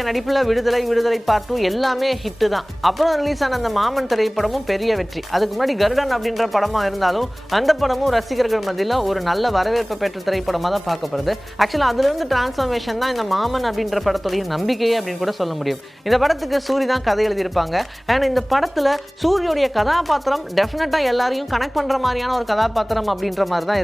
அவருடைய நடிப்பில் விடுதலை விடுதலை பார்ட் டூ எல்லாமே ஹிட்டு தான். அப்புறம் ரிலீஸ் ஆன அந்த மாமன் திரைப்படமும் பெரிய வெற்றி. அதுக்கு முன்னாடி கருடன் அப்படின்ற படமாக இருந்தாலும் அந்த படமும் ரசிகர்கள் மத்தியில் ஒரு நல்ல வரவேற்பை பெற்ற திரைப்படமாக தான் பார்க்கப்படுது. ஆக்சுவலாக அதுலேருந்து டிரான்ஸ்ஃபர்மேஷன் தான் இந்த மாமன் அப்படின்ற படத்துடைய நம்பிக்கையே அப்படின்னு கூட சொல்ல முடியும். இந்த படத்துக்கு சூரி தான் கதை எழுதியிருப்பாங்க. அண்ட் இந்த படத்தில் சூரியோடைய கதாபாத்திரம் டெஃபினட்டாக எல்லாரையும் கனெக்ட் பண்ணுற மாதிரியான ஒரு கதாபாத்திரம் அப்படின்ற மாதிரி தான்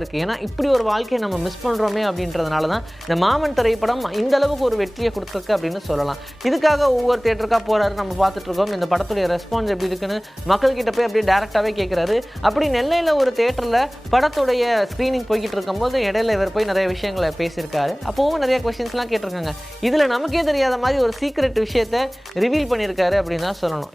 இருக்குது ஏன்னா இப்படி ஒரு வாழ்க்கையை நம்ம மிஸ் பண்ணுறோமே அப்படின்றதுனால தான் இந்த மாமன் திரைப்படம் இந்த அளவுக்கு ஒரு வெற்றியை கொடுத்துருக்கு அப்படின்னு சொல்லலாம். இதுக்காக ஒவ்வொரு தேட்டருக்காக போகிறாரு நம்ம பார்த்துட்டு இருக்கோம். இந்த படத்துடைய ரெஸ்பான்ஸ் எப்படி இருக்குன்னு மக்கள்கிட்ட போய் அப்படியே டேரெக்டாகவே கேட்குறாரு அப்படி நெல்லையில் ஒரு தேட்டரில் படத்துடைய ஸ்க்ரீனிங் போய்கிட்டு இருக்கும்போது இடையில இவர் போய் நிறைய விஷயங்களை பேசியிருக்காரு. அப்போவும் நிறைய கொஸ்டின்ஸ்லாம் கேட்டிருக்காங்க. இதில் நமக்கே தெரியாத மாதிரி ஒரு சீக்ரெட் விஷயத்தை ரிவீல் பண்ணியிருக்காரு அப்படின்னு தான் சொல்லணும்.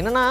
என்னன்னா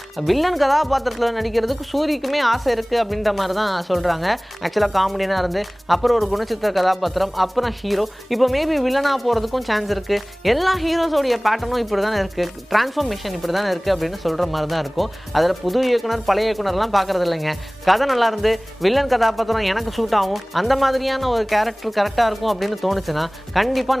வில்லன் கதாபாத்திரத்தில் நடிக்கிறதுக்கு சூரிக்குமே ஆசை இருக்குது அப்படின்ற மாதிரி தான் சொல்கிறாங்க ஆக்சுவலாக காமெடியாக இருந்து அப்புறம் ஒரு குணச்சித்திர கதாபாத்திரம் அப்புறம் ஹீரோ இப்போ மேபி வில்லனாக போகிறதுக்கும் சான்ஸ் இருக்குது எல்லா ஹீரோஸோடைய பேட்டர்னும் இப்படி தானே இருக்குது டிரான்ஸ்ஃபர்மேஷன் இப்படி தானே இருக்குது அப்படின்னு சொல்கிற மாதிரி தான் இருக்கும். அதில் புது இயக்குனர் பழைய இயக்குனர்லாம் பார்க்குறது இல்லைங்க. கதை நல்லா இருந்து வில்லன் கதாபாத்திரம் எனக்கு சூட் ஆகும் அந்த மாதிரியான ஒரு கேரக்டர் கரெக்டாக இருக்கும் அப்படின்னு தோணுச்சுன்னா கண்டிப்பாக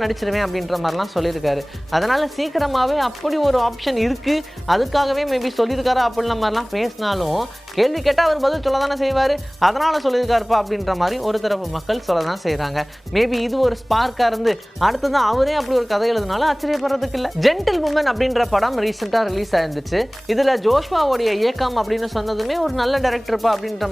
நடிச்சிருவேன் அப்படின்ற மாதிரிலாம் சொல்லியிருக்காரு. அதனால் சீக்கிரமாகவே அப்படி ஒரு ஆப்ஷன் இருக்குது அதுக்காகவே மேபி சொல்லியிருக்காரு அப்படின்ற மாதிரிலாம் பேசினாலும் கேள்வி கேட்டால் அவர் பதில் சொல்ல தானே செய்வார். அதனால் சொல்லியிருக்காருப்பா அப்படின்ற மாதிரி ஒரு தரப்பு மக்கள் சொல்ல தான் செய்கிறாங்க மேபி இது ஒரு ஸ்பார்க்காக இருந்து அடுத்ததான் அவரே அப்படி ஒரு கதை எழுதினாலும் ஆச்சரியப்படுறதுக்கு இல்லை. ஜென்டில் உமன் அப்படின்ற படம் ரீசெண்டாக ரிலீஸ் ஆயிருந்துச்சு. இதில் ஜோஷ்வாவுடைய இயக்கம் அப்படின்னு சொன்னதுமே ஒரு நல்ல டேரக்டர்ப்பா அப்படின்ற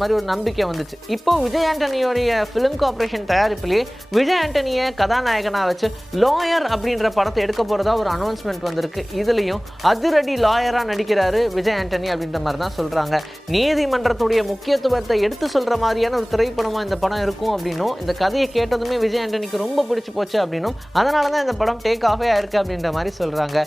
மாதிரி ஒரு நம்பிக்கை வந்துச்சு. இப்போ விஜய் ஆண்டனியோடைய ஃபிலிம் கார்பரேஷன் தயாரிப்புலேயே விஜய் ஆண்டனியை கதாநாயகனாக வச்சு லாயர் அப்படின்ற படத்தை எடுக்க போகிறதா ஒரு அனௌன்ஸ்மெண்ட் வந்திருக்கு. இதுலேயும் அதிரடி லாயராக நடிக்கிறாரு விஜய் ஆண்டனி அப்படின்ற மாதிரி தான் சொல்கிறாங்க நீதிமன்றத்துடைய முக்கியத்துவத்தை எடுத்து சொல்கிற மாதிரியான ஒரு திரைப்படமாக இந்த படம் இருக்கும் அப்படின்னும் இந்த கதையை கேட்டதுமே விஜய் ஆண்டனிக்கு ரொம்ப பிடிச்சி போச்சு அப்படின்னும் அதனால தான் இந்த படம் டேக் ஆஃபே ஆயிருக்கு அப்படின்ற மாதிரி சொல்கிறாங்க சொல்கிறாங்க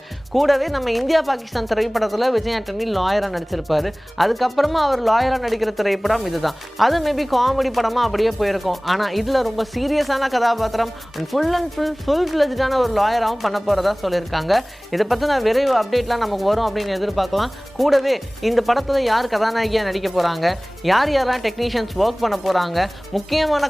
கூடவே நம்ம இந்தியா பாகிஸ்தான் திரைப்படத்தில் விஜய் ஆண்டனி லாயராக நடிச்சிருப்பார். அதுக்கப்புறமா அவர் லாயராக நடிக்கிற திரைப்படம் இதுதான். அது மேபி காமெடி படமாக அப்படியே போயிருக்கும். ஆனால் இதில் ரொம்ப சீரியஸான கதாபாத்திரம் and full and full full ஃபிளஜான ஒரு லாயராகவும் பண்ண போகிறதா சொல்லியிருக்காங்க. இதை பற்றி நான் விரைவு அப்டேட்லாம் நமக்கு வரும் அப்படின்னு எதிர்பார்க்கலாம். கூடவே இந்த படத்தில் யார் கதாநாயகியாக நடிக்க போகிறாங்க யார் யாரெல்லாம் டெக்னீஷியன்ஸ் ஒர்க் பண்ண போகிறாங்க முக்கியமான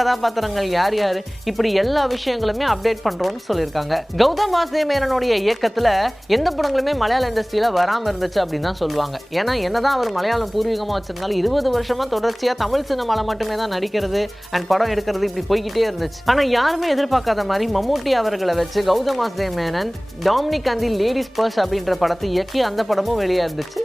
கதாபாத்திரங்கள் யார் யார்? இப்படி எல்லா விஷயங்களுமே அப்டேட் பண்ணுறோன்னு சொல்லியிருக்காங்க. கௌதம் வாசுதேவ் மேனனுடைய இயக்கத்தில் எந்த படங்களுமே மலையாள இண்டஸ்ட்ரியில் வராமல் இருந்துச்சு அப்படின்னு தான் சொல்லுவாங்க. ஏன்னா என்னதான் அவர் மலையாளம் பூர்வீகமாக வச்சிருந்தாலும் இருபது வருஷமாக தொடர்ச்சியாக தமிழ் சினிமாவில் மட்டுமே தான் நடிக்கிறது அண்ட் படம் எடுக்கிறது இப்படி போய்கிட்டே இருந்துச்சு. ஆனால் யாருமே எதிர்பார்க்காத மாதிரி மம்மூட்டி அவர்களை வச்சு Gautham Vasudev Menon Dominic and the ladies purse அப்படின்ற படத்தை இயக்கி அந்த படமும் வெளியே இருந்துச்சு.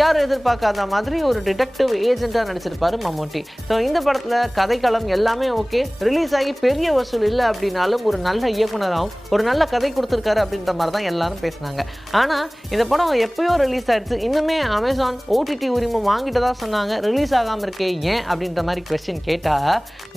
யாரும் எதிர்பார்க்காத மாதிரி ஒரு டிடெக்டிவ் ஏஜென்ட்டாக நடிச்சிருப்பாரு மம்மூட்டி. ஸோ இந்த படத்தில் கதைக்களம் எல்லாமே ஓகே ரிலீஸ் ஆகி பெரிய வசூல் இல்லை அப்படின்னாலும் ஒரு நல்ல இயக்குனராகவும் ஒரு நல்ல கதை கொடுத்துருக்காரு அப்படின்ற மாதிரி தான் எல்லாரும் பேசினாங்க. ஆனால் இந்த படம் எப்பயோ ரிலீஸ் ஆயிடுச்சு. இன்னுமே அமேசான் ஓடிடி உரிமம் வாங்கிட்டு தான் சொன்னாங்க. ரிலீஸ் ஆகாமல் இருக்கே ஏன்? அப்படின்ற மாதிரி கொஸ்டின் கேட்டால்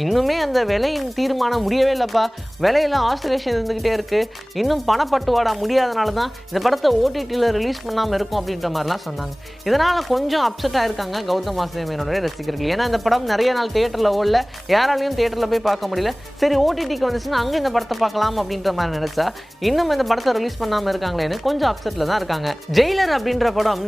இன்னுமே அந்த விலையின் தீர்மானம் முடியவே இல்லைப்பா. விலையெல்லாம் ஆஸ்திரேஷன் இருந்துக்கிட்டே இருக்குது இன்னும் பணப்பட்டுவாடா முடியாதனால தான் இந்த படத்தை ஓடிடியில் ரிலீஸ் பண்ணாமல் இருக்கும் அப்படின்ற மாதிரிலாம் சொன்னாங்க. இதனால் கொஞ்சம் அப்செட்டாக இருக்காங்க கௌதம் வாசுதேவனுடைய ரசிகர்கள். ஏன்னா இந்த படம் நிறைய நாள் தேட்டரில் ஓடல. யாராலையும் தேட்டரில் போய் பார்க்க முடியல. சரி ஓடிடிக்கு வந்துச்சுன்னா அங்கே இந்த படத்தை பார்க்கலாம் அப்படின்ற மாதிரி நினச்சா இன்னும் இந்த படத்தை ரிலீஸ் பண்ணாமல் இருக்காங்களேன்னு கொஞ்சம் அப்செட்டில் தான் இருக்காங்க. ஜெயிலர் அப்படின்ற படம்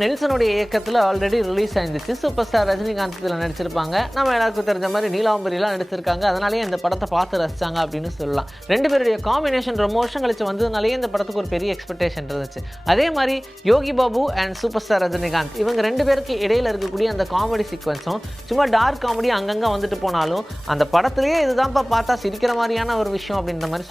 நெல்சனுடைய இயக்கத்தில் ஆல்ரெடி ரிலீஸ் ஆயிருந்துச்சு. சூப்பர் ஸ்டார் ரஜினிகாந்த் இதில் நடிச்சிருப்பாங்க. நம்ம எல்லாருக்கும் தெரிஞ்ச மாதிரி நீலாம்பரிலாம் நடிச்சிருக்காங்க. அதனாலேயே இந்த படத்தை பார்த்து ரசிச்சாங்க அப்படின்னு சொல்லலாம். ரெண்டு பேருடைய காம்பினேஷன் ரொம்ப வருஷம் கழிச்சு வந்ததுனாலேயே இந்த படத்துக்கு ஒரு பெரிய எக்ஸ்பெக்டேஷன் இருந்துச்சு. அதே மாதிரி Yogi Babu and super star Rajinikanth இவங்க ரெண்டு பேருக்கு இடையில இருக்கக்கூடிய அந்த காமெடி சீக்வன்ஸும் சும்மா டார்க் காமெடி அங்கங்கே வந்துட்டு போனாலும் அந்த படத்துலேயே இதுதான்ப்பா பார்த்தா சிரிக்கிற மாதிரியான ஒரு விஷயம் அப்படின்ற மாதிரி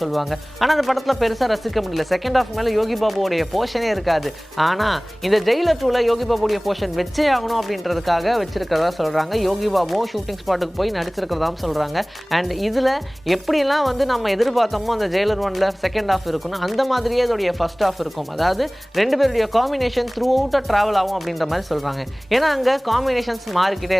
சொல்லுவாங்க. ஆனால் அந்த படத்தில் பெருசாக ரசிக்க முடியல. செகண்ட் ஆஃப் மேலே யோகி பாபுவோடைய போர்ஷனே இருக்காது. ஆனால் இந்த ஜெயிலர் டூவில் யோகி பாபுடைய போர்ஷன் வச்சே ஆகணும் அப்படின்றதுக்காக வச்சிருக்கிறதா சொல்கிறாங்க யோகி பாபுவும் ஷூட்டிங் ஸ்பாட்டுக்கு போய் நடிச்சிருக்கிறதாம் சொல்கிறாங்க அண்ட் இதில் எப்படிலாம் வந்து நம்ம எதிர்பார்த்தோமோ அந்த ஜெயிலர் ஒன்ல செகண்ட் ஆஃப் இருக்கணும் அந்த மாதிரியே இதோடைய ஃபர்ஸ்ட் ஆஃப் இருக்கும். அதாவது ரெண்டு பேருடைய காம்பினேஷன் த்ரூ அவுட்டாக ட்ராவல் ஆகும் அப்படின்ற மாதிரி சொல்கிறாங்க ஏன்னா அங்கே காம்பினேஷன்ஸ் மாறிக்கிட்டே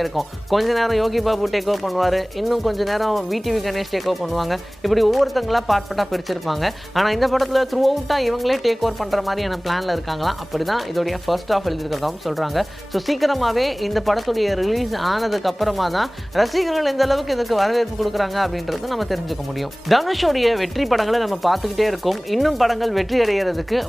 இருக்கும். கொஞ்ச நேரம் யோகி பாபு டேக் ஓவர் பண்ணுவார். இன்னும் கொஞ்ச நேரம் விடிவி கணேஷ் டேக் ஓவர் பண்ணுவாங்க. இப்படி ஒவ்வொருத்தங்களாக பார்ட் பார்ட்டாக பிரிச்சிருப்பாங்க. ஆனால் இந்த படத்தில் த்ரூ அவுட்டாக இவங்களே டேக் ஓவர் பண்ணுற மாதிரி மாதிரியான பிளானில் இருக்காங்களாம். அப்படி தான் இதோடைய ஃபர்ஸ்ட் ஆஃப் எழுதியிருக்கிறதாகவும் சொல்கிறாங்க ஸோ சீக்கிரமாகவே இந்த படத்துடைய ரிலீஸ் ஆனதுக்கப்புறமா தான் ரசிகர்கள் எந்த அளவுக்கு இதுக்கு வரவேற்பு கொடுக்குறாங்க அப்படின்றது நம்ம தெரிஞ்சுக்க முடியும். தனுஷோடைய வெற்றி படங்களை நம்ம பார்த்துக்கிட்டே இருக்கோம். இன்னும் படங்கள் வெற்றி அடைகிறதுக்கு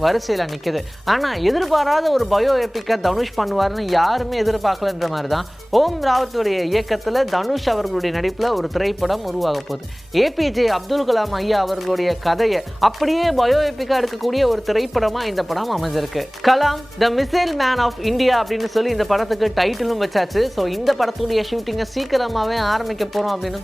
வரிசையில் நிற்குது ஆனால் எதிர்பாராத ஒரு பயோ எப்பிக்கை தனுஷ் பண்ணுவார்னு யாருமே எதிர்பார்க்கலன்ற மாதிரி தான் ஓம் ராவத்துடைய இயக்கத்தில் தனுஷ் அவர்களுடைய நடிப்பில் ஒரு திரைப்படம் உருவாக போகுது. ஏபிஜே அப்துல் கலாம் ஐயா அவர்களுடைய கதையை அப்படியே பயோ எப்பிக்காக எடுக்கக்கூடிய ஒரு திரைப்படமாக இந்த படம் அமைஞ்சிருக்கு. Kalam the missile man of India அப்படின்னு சொல்லி இந்த படத்துக்கு டைட்டிலும் வச்சாச்சு. ஸோ இந்த படத்துடைய ஷூட்டிங்கை சீக்கிரமாகவே ஆரம்பிக்க போகிறோம் அப்படின்னு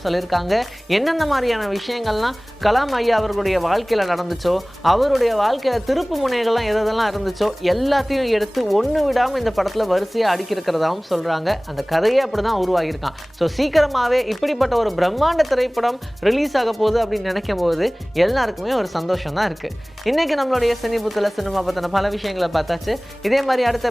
சொல்லியிருக்காங்க. என்னென்ன மாதிரியான விஷயங்கள்லாம் கலாம் ஐயா அவர்களுடைய வாழ்க்கையில் நடந்துச்சோ அவருடைய வாழ்க்கையில் திருப்பு முனைகள்லாம் எதெல்லாம் இருந்துச்சோ எல்லாத்தையும் எடுத்து ஒன்று விடாமல் இந்த படத்தில் வரிசையாக அடுக்கியிருக்கிறதாவும் சொல்கிறாங்க அந்த கதையே அப்படி தான் உருவாகியிருக்கான். ஸோ சீக்கிரமாகவே இப்படிப்பட்ட ஒரு பிரம்மாண்ட திரைப்படம் ரிலீஸ் ஆக போகுது அப்படின்னு நினைக்கும் போது எல்லாருக்குமே ஒரு சந்தோஷம் தான் இருக்குது இன்றைக்கி நம்மளுடைய சினிபுத்தில் சினிமா பற்றின பல விஷயங்களை பார்த்தாச்சு. இதே மாதிரி அடுத்த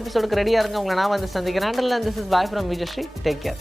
எபிசோடுக்கு ரெடியாக இருங்க. உங்களை நான் வந்து சந்திக்கிறேன். This is boy from Vijayasri take care